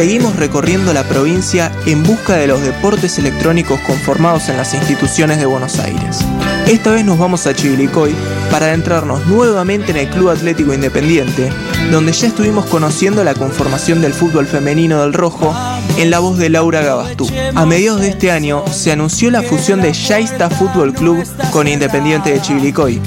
seguimos recorriendo la provincia en busca de los deportes electrónicos conformados en las instituciones de Buenos Aires. Esta vez nos vamos a Chivilcoy para adentrarnos nuevamente en el Club Atlético Independiente, donde ya estuvimos conociendo la conformación del fútbol femenino del Rojo en la voz de Laura Gabastú. A mediados de este año se anunció la fusión de Shaista Fútbol Club con Independiente de Chivilcoy,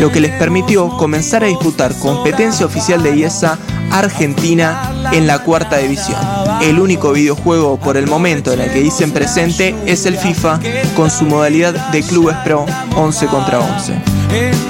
lo que les permitió comenzar a disputar competencia oficial de IESA Argentina en la cuarta división. El único videojuego por el momento en el que dicen presente es el FIFA con su modalidad de clubes pro 11 contra 11.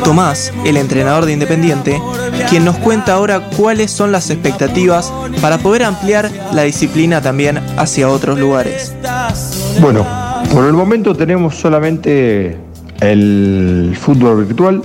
Tomás, el entrenador de Independiente, quien nos cuenta ahora cuáles son las expectativas para poder ampliar la disciplina también hacia otros lugares. Bueno, por el momento tenemos solamente el fútbol virtual,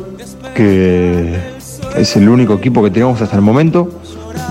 que es el único equipo que tenemos hasta el momento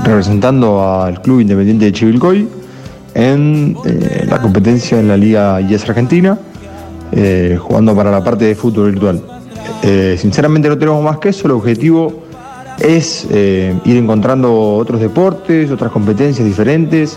representando al Club Independiente de Chivilcoy en eh, la competencia en la Liga IES Argentina, eh, jugando para la parte de fútbol virtual. Eh, sinceramente no tenemos más que eso, el objetivo es ir encontrando otros deportes, otras competencias diferentes,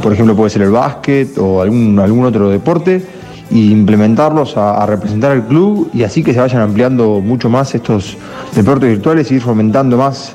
por ejemplo puede ser el básquet o algún, algún otro deporte, e implementarlos a, representar al club y así que se vayan ampliando mucho más estos deportes virtuales y ir fomentando más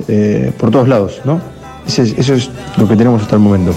por todos lados, ¿no? Eso es, lo que tenemos hasta el momento.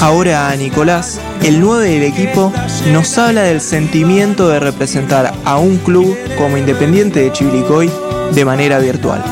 Ahora Nicolás, el 9 del equipo, nos habla del sentimiento de representar a un club como Independiente de Chivilcoy de manera virtual.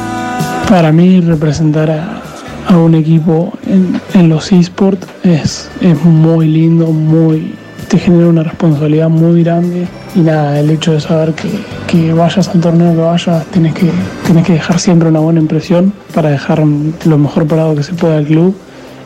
Para mí representar a, un equipo en, los esports es, es muy lindo, muy te genera una responsabilidad muy grande y nada, el hecho de saber que, que vayas al torneo que vayas, tienes que, tienes que dejar siempre una buena impresión para dejar lo mejor parado que se pueda al club.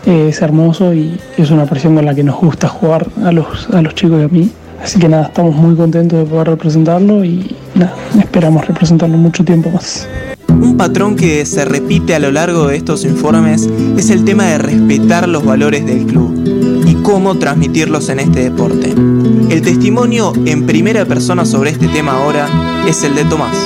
Eh, es hermoso y es una presión con la que nos gusta jugar a los, a los chicos y a mí. Así que nada, estamos muy contentos de poder representarlo y nada, esperamos representarlo mucho tiempo más. Un patrón que se repite a lo largo de estos informes es el tema de respetar los valores del club cómo transmitirlos en este deporte. El testimonio en primera persona sobre este tema ahora es el de Tomás.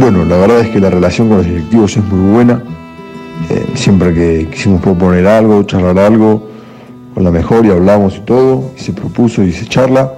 Bueno, la verdad es que la relación con los directivos es muy buena. Eh, siempre que quisimos proponer algo, charlar algo, con la mejor y hablamos y todo, y se propuso y se charla.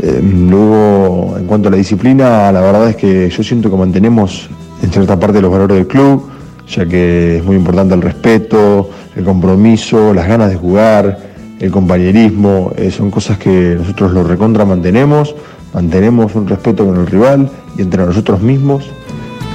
Eh, luego, en cuanto a la disciplina, la verdad es que yo siento que mantenemos en cierta parte los valores del club, ya que es muy importante el respeto, el compromiso, las ganas de jugar, el compañerismo, eh, son cosas que nosotros lo recontra mantenemos, mantenemos un respeto con el rival y entre nosotros mismos,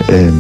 eh,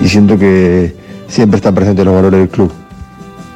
y siento que siempre está presente los valores del club.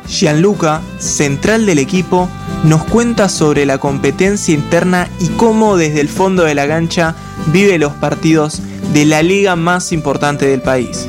Gianluca, central del equipo, nos cuenta sobre la competencia interna y cómo desde el fondo de la cancha vive los partidos de la liga más importante del país.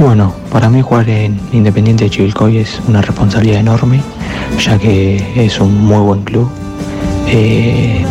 Bueno, para mí jugar en Independiente de Chivilcoy es una responsabilidad enorme, ya que es un muy buen club. Eh,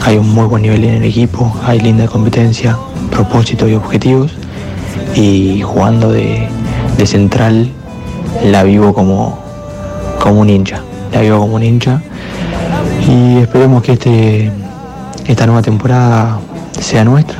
hay un muy buen nivel en el equipo, hay linda competencia, propósitos y objetivos. Y jugando de, de central la vivo como, como un hincha, la vivo como un hincha. Y esperemos que este, esta nueva temporada sea nuestra,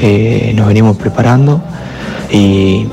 eh, nos venimos preparando y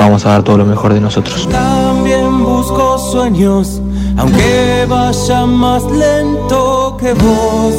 vamos a dar todo lo mejor de nosotros. También busco sueños, aunque vaya más lento que vos.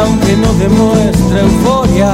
Aunque no demuestre euforia,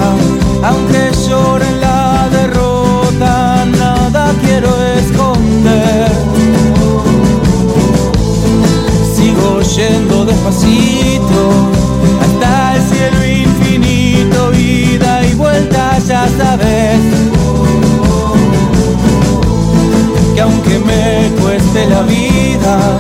aunque llore la derrota, nada quiero esconder. Sigo yendo despacito Que aunque me cueste la vida,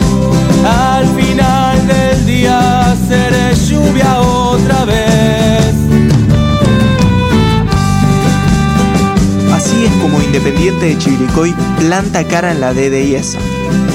al final del día seré lluvia otra vez. Así es como Independiente de Chivilcoy planta cara en la DDIESA,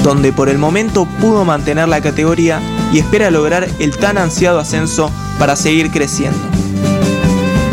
donde por el momento pudo mantener la categoría y espera lograr el tan ansiado ascenso para seguir creciendo.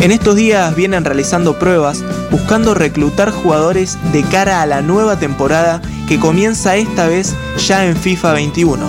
En estos días vienen realizando pruebas buscando reclutar jugadores de cara a la nueva temporada que comienza esta vez ya en FIFA 21.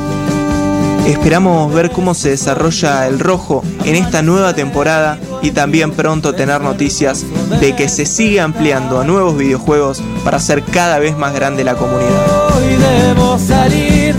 Esperamos ver cómo se desarrolla el rojo en esta nueva temporada y también pronto tener noticias de que se sigue ampliando a nuevos videojuegos para hacer cada vez más grande la comunidad. Hoy debo salir,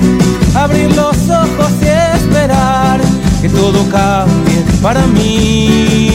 abrir los ojos y esperar que todo cambie para mí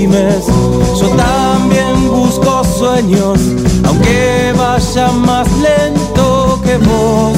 yo también busco sueños, aunque vaya más lento que vos.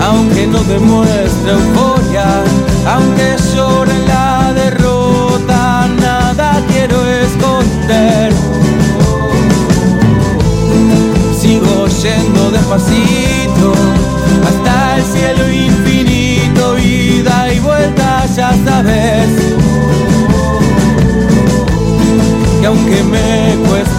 Aunque no demuestre euforia,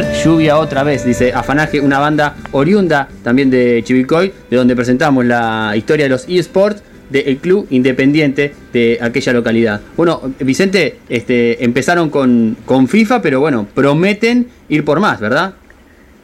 lluvia otra vez, dice Afanaje, una banda oriunda también de Chivicoy, de donde presentamos la historia de los eSports del club independiente de aquella localidad. Bueno, Vicente, este, empezaron con, con FIFA, pero bueno, prometen ir por más, ¿verdad?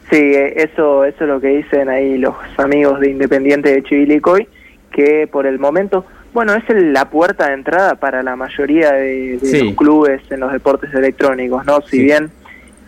Sí, eh, eso, eso es lo que dicen ahí los amigos de Independiente de Chivilcoy, que por el momento, bueno, es el- la puerta de entrada para la mayoría de, de Sí. los clubes en los deportes electrónicos, ¿no? Si Sí. bien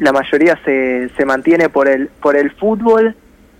la mayoría se, se mantiene por el, por el fútbol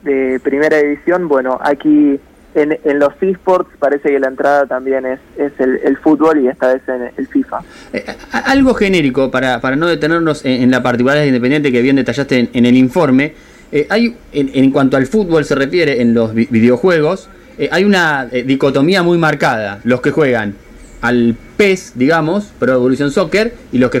de primera división, bueno, aquí en, en los esports parece que la entrada también es, es el, el fútbol y esta vez en el FIFA. Eh, algo genérico, para, para no detenernos en, en la particularidad de Independiente que bien detallaste en, el informe, eh, hay en, cuanto al fútbol se refiere en los vi- videojuegos, eh, hay una dicotomía muy marcada. Los que juegan al PES, digamos, Pro Evolution Soccer, y los que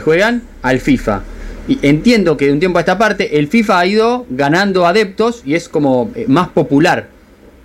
juegan al FIFA. Y entiendo que de un tiempo a esta parte el FIFA ha ido ganando adeptos y es como eh, más popular,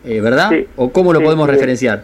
eh, ¿verdad? Sí. ¿O cómo lo Sí, podemos sí. referenciar?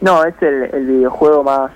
No, es el, el videojuego más,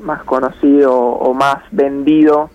más conocido o más vendido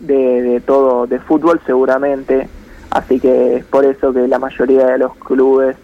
de, de todo, de fútbol seguramente. Así que es por eso que la mayoría de los clubes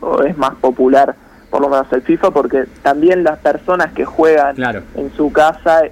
o es más popular, por lo menos el FIFA, porque también las personas que juegan Claro. en su casa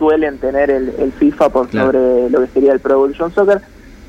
suelen tener el, el FIFA por Claro. sobre lo que sería el Pro Evolution Soccer.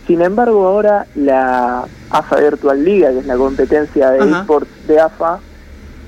Sin embargo, ahora la AFA Virtual Liga, que es la competencia de esports de AFA,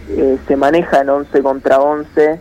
eh, se maneja en 11 contra 11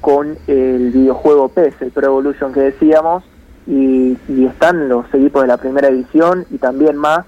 con el videojuego PES, el Pro Evolution que decíamos, y, y están los equipos de la primera división y también más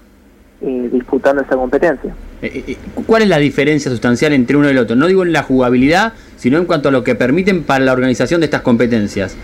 eh, disputando esa competencia. Eh, eh, ¿Cuál es la diferencia sustancial entre uno y el otro? No digo en la jugabilidad, sino en cuanto a lo que permiten para la organización de estas competencias.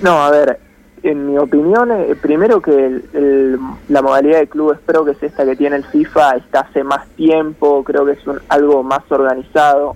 No, a ver, en mi opinión, eh, primero que el- la modalidad de clubes pro, que es esta que tiene el FIFA, está hace más tiempo, creo que es un- algo más organizado.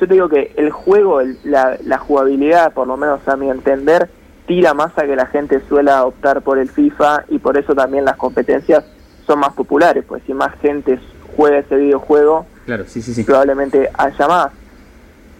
Yo te digo que el juego, el- la, la jugabilidad, por lo menos a mi entender, tira más a que la gente suela optar por el FIFA y por eso también las competencias son más populares, pues si más gente juega ese videojuego, Claro, sí, sí, sí. probablemente haya más.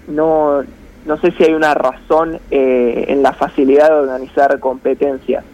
No, no sé si hay una razón eh, en la facilidad de organizar competencias.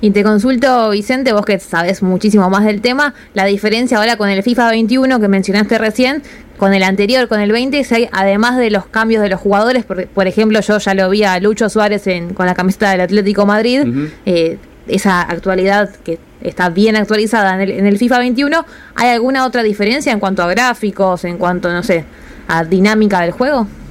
Y te consulto, Vicente, vos que sabes muchísimo más del tema, la diferencia ahora con el FIFA 21 que mencionaste recién, con el anterior, con el 20, si hay, además de los cambios de los jugadores, por, por ejemplo, yo ya lo vi a Lucho Suárez en, con la camiseta del Atlético Madrid, eh, esa actualidad que está bien actualizada en el, en el FIFA 21, ¿hay alguna otra diferencia en cuanto a gráficos, en cuanto, no sé, a dinámica del juego?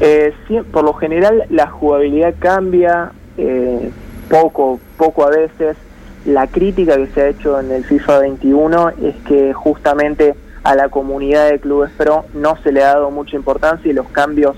Eh, sí, por lo general la jugabilidad cambia eh, poco, poco a veces. La crítica que se ha hecho en el FIFA 21 es que justamente a la comunidad de clubes pro no se le ha dado mucha importancia y los cambios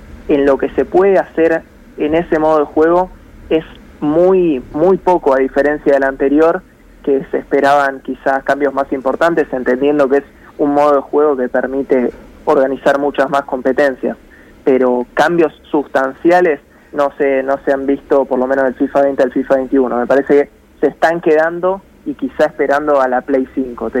en lo que se puede hacer en ese modo de juego es muy muy poco a diferencia del anterior que se esperaban quizás cambios más importantes entendiendo que es un modo de juego que permite organizar muchas más competencias pero cambios sustanciales no se no se han visto por lo menos del FIFA 20 al FIFA 21 me parece que se están quedando y quizá esperando a la Play 5 te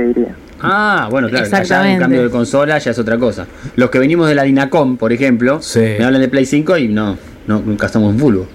diría Ah, bueno, claro, un Exactamente. cambio de consola ya es otra cosa. Los que venimos de la Dinacom, por ejemplo, Sí. me hablan de Play 5 y no, no nunca estamos en vulgo.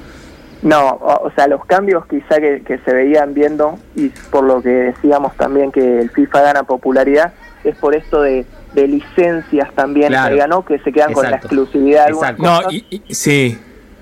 No, o o sea, los cambios quizá que, que se veían viendo, y por lo que decíamos también que el FIFA gana popularidad, es por esto de, de licencias también Claro. que ganó, que se quedan con la exclusividad Exacto. No, cosas. y, y- sí,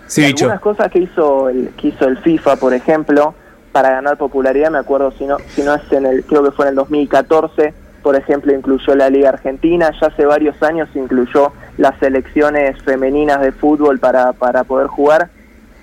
sí, Y algunas cosas que hizo el, que hizo el FIFA, por ejemplo, para ganar popularidad, me acuerdo si no, si no es en el, creo que fue en el 2014, por ejemplo, incluyó la Liga Argentina, ya hace varios años incluyó las selecciones femeninas de fútbol para, para poder jugar.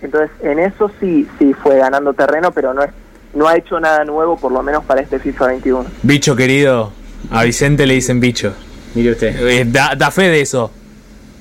Entonces, en eso sí, sí fue ganando terreno, pero no es, no ha hecho nada nuevo, por lo menos para este FIFA 21. Bicho querido, a Vicente le dicen bicho. Mire usted. Eh, da, da fe de eso,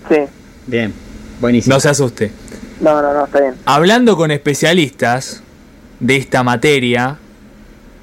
Sí, Bien, buenísimo. no se asuste. no, no, no, está bien. Hablando con especialistas de esta materia,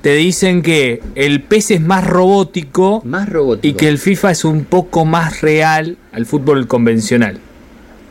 te dicen que el PES es más robótico Más robótico. y que el FIFA es un poco más real al fútbol convencional.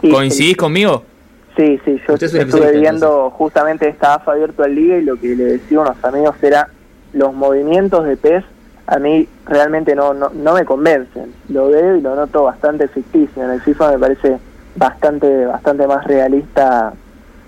Sí, ¿Coincidís sí. conmigo? Sí, sí, yo es estuve viendo justamente esta AFA Virtual Liga y lo que le decía a unos amigos era los movimientos de PES a mí realmente no, no, no me convencen. Lo veo y lo noto bastante ficticio. En el FIFA me parece bastante bastante más realista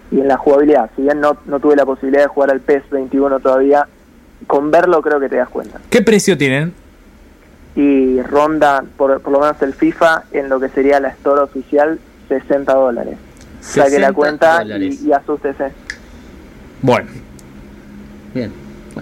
y en la jugabilidad. Si bien no, no tuve la posibilidad de jugar al PES 21 todavía, con verlo creo que te das cuenta. ¿Qué precio tienen? Y ronda, por, por lo menos el FIFA, en lo que sería la store oficial, 60 dólares. Saque 60 la cuenta dólares. y, y asústese. Bueno, Bien.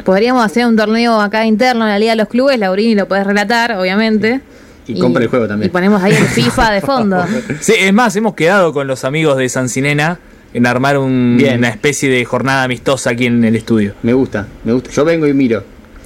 Podríamos hacer un torneo acá interno en la Liga de los Clubes, Laurini lo puedes relatar, obviamente. Y compra el juego también. Y ponemos ahí el FIFA de fondo. sí, es más, hemos quedado con los amigos de Sancinena en armar un- Bien. una especie de jornada amistosa aquí en el estudio. Me gusta, me gusta. Yo vengo y miro.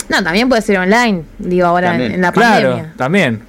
No, también puede ser online, digo ahora en, la Claro, pandemia. también.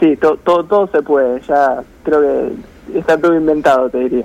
Sí, to- todo todo se puede. Ya creo que está todo inventado, te diría.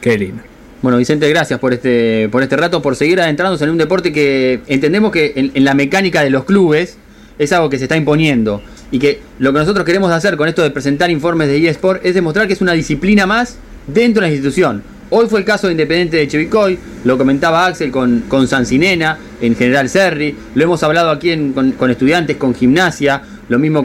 Qué lindo. Bueno, Vicente, gracias por este, por este rato, por seguir adentrándose en un deporte que entendemos que en, la mecánica de los clubes es algo que se está imponiendo. Y que lo que nosotros queremos hacer con esto de presentar informes de eSport es demostrar que es una disciplina más dentro de la institución. Hoy fue el caso de Independiente de Chevicoy, lo comentaba Axel con, con Sancinena, en General Serri, lo hemos hablado aquí en- con, con estudiantes, con gimnasia, lo mismo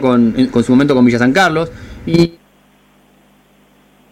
con, en- con su momento con Villa San Carlos. Y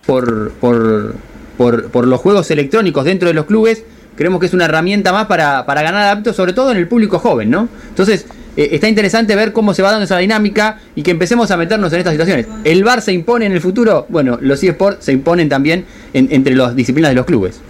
por, por, por, por los juegos electrónicos dentro de los clubes, creemos que es una herramienta más para, para ganar adeptos, sobre todo en el público joven, ¿no? Entonces, eh, está interesante ver cómo se va dando esa dinámica y que empecemos a meternos en estas situaciones. ¿El VAR se impone en el futuro? Bueno, los eSports se imponen también en- entre las disciplinas de los clubes.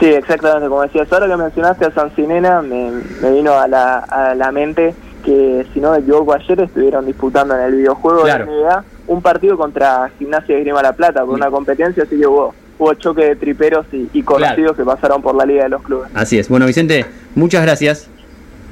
Sí, exactamente, como decías. Ahora que mencionaste a Sancinena, me, me vino a la, a la mente que, si no me equivoco, ayer estuvieron disputando en el videojuego Claro. de NBA un partido contra Gimnasia de Grima La Plata por una competencia, así que hubo, hubo choque de triperos y, y conocidos que pasaron por la Liga de los Clubes. Así es. Bueno, Vicente, muchas gracias.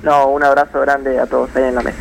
No, un abrazo grande a todos ahí en la mesa.